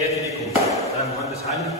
تحياتي ليكم. أنا المهندس علي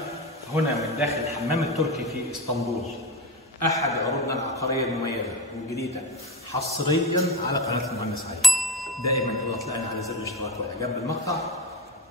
هنا من داخل الحمام التركي في إسطنبول. أحد عروضنا العقارية المميزة والجديده حصريا على قناة المهندس علي. دائما تضغط لنا على زر الاشتراك والاعجاب بالمقطع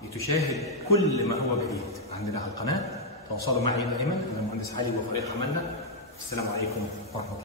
لتشاهد كل ما هو جديد عندنا على القناة تواصلوا معي دائما. أنا المهندس علي وفريق عملنا. السلام عليكم ورحمة الله.